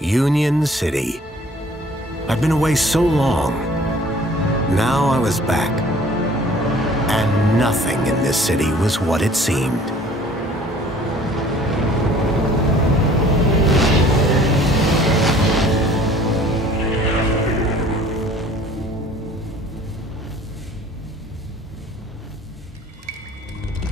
Union City. I'd been away so long. Now I was back. And nothing in this city was what it seemed.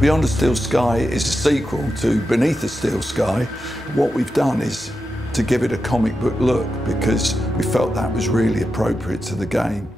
Beyond a Steel Sky is a sequel to Beneath a Steel Sky. What we've done is to give it a comic book look because we felt that was really appropriate to the game.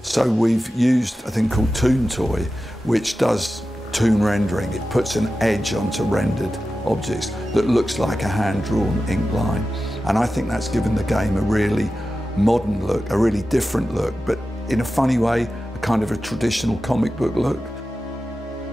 So we've used a thing called Toon Toy, which does toon rendering. It puts an edge onto rendered objects that looks like a hand-drawn ink line. And I think that's given the game a really modern look, a really different look, but in a funny way, a kind of a traditional comic book look.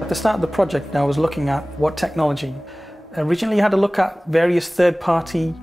At the start of the project, I was looking at what technology. Originally, I had to look at various third-party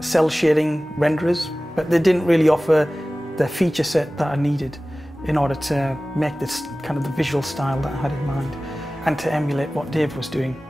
cel shading renderers, but they didn't really offer the feature set that I needed in order to make this kind of the visual style that I had in mind and to emulate what Dave was doing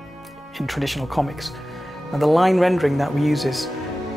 in traditional comics. And the line rendering that we use is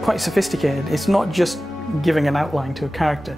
quite sophisticated. It's not just giving an outline to a character,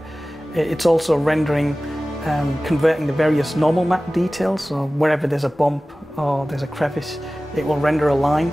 it's also rendering um, converting the various normal map details, so wherever there's a bump or there's a crevice, it will render a line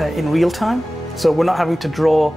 uh, in real time. So we're not having to draw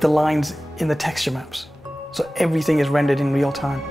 the lines in the texture maps. So everything is rendered in real time.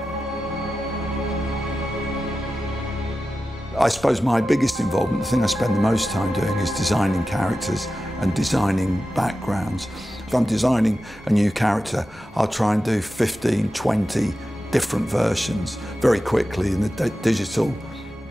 I suppose my biggest involvement, the thing I spend the most time doing is designing characters and designing backgrounds. If I'm designing a new character, I'll try and do 15, 20 different versions very quickly in the digital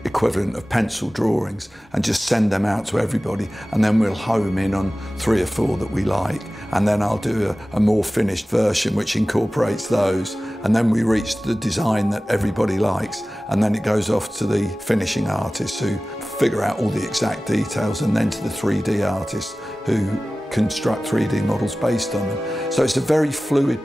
equivalent of pencil drawings and just send them out to everybody. And then we'll home in on three or four that we like. And then I'll do a, a, more finished version which incorporates those. And then we reach the design that everybody likes. And then it goes off to the finishing artists who figure out all the exact details and then to the 3D artists who construct 3D models based on them. So it's a very fluid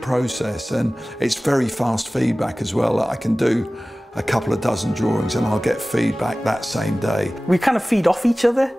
process and it's very fast feedback as well. I can do a couple of dozen drawings and I'll get feedback that same day. We kind of feed off each other.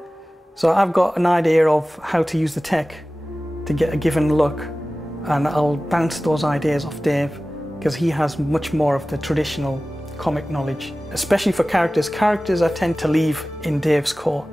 So I've got an idea of how to use the tech to get a given look and I'll bounce those ideas off Dave because he has much more of the traditional comic knowledge, especially for characters. Characters I tend to leave in Dave's core.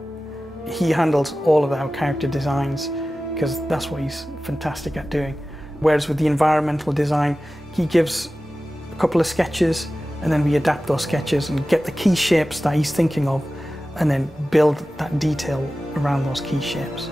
He handles all of our character designs because that's what he's fantastic at doing. Whereas with the environmental design, he gives a couple of sketches and then we adapt those sketches and get the key shapes that he's thinking of and then build that detail around those key shapes.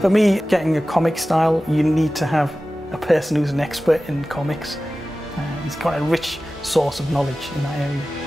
For me, getting a comic style, you need to have a person who's an expert in comics. Uh, he's got a rich source of knowledge in that area.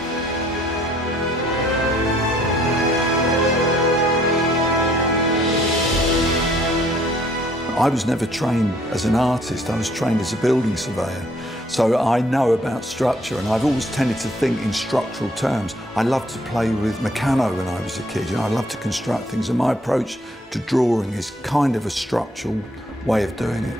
I was never trained as an artist, I was trained as a building surveyor. So I know about structure and I've always tended to think in structural terms. I loved to play with Meccano when I was a kid. You know, I love to construct things and my approach to drawing is kind of a structural way of doing it.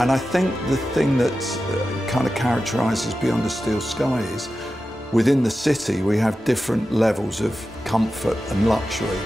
And I think the thing that uh, kind of characterises Beyond a Steel Sky is Within the city, we have different levels of comfort and luxury.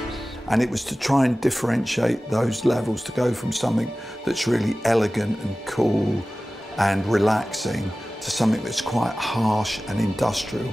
And it was to try and differentiate those levels to go from something that's really elegant and cool and relaxing to something that's quite harsh and industrial.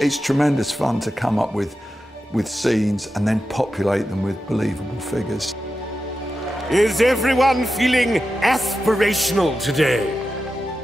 It's tremendous fun to come up with, with scenes and then populate them with believable figures. Is everyone feeling aspirational today?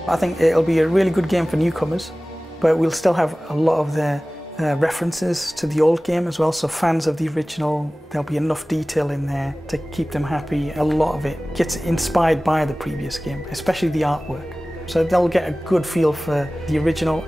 I think it'll be a really good game for newcomers, but we'll still have a lot of the uh, references to the old game as well, so fans of the original, there'll be enough detail in there to keep them happy. A lot of it gets inspired by the previous game, especially the artwork. So they'll get a good feel for the original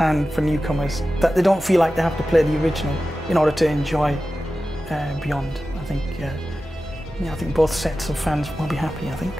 and for newcomers, that they don't feel like they have to play the original in order to enjoy uh, Beyond. I think, uh, yeah, I think both sets of fans will be happy, I think.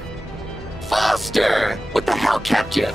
Foster! What the hell kept you?